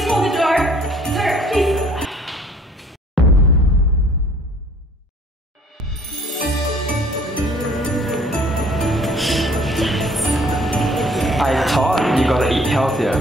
please hold the door. Sir, please. I thought you gotta eat healthier.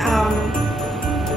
Um,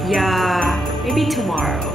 yeah, maybe tomorrow.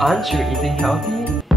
Aren't you eating healthy?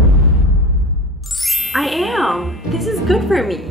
I am. This is good for me.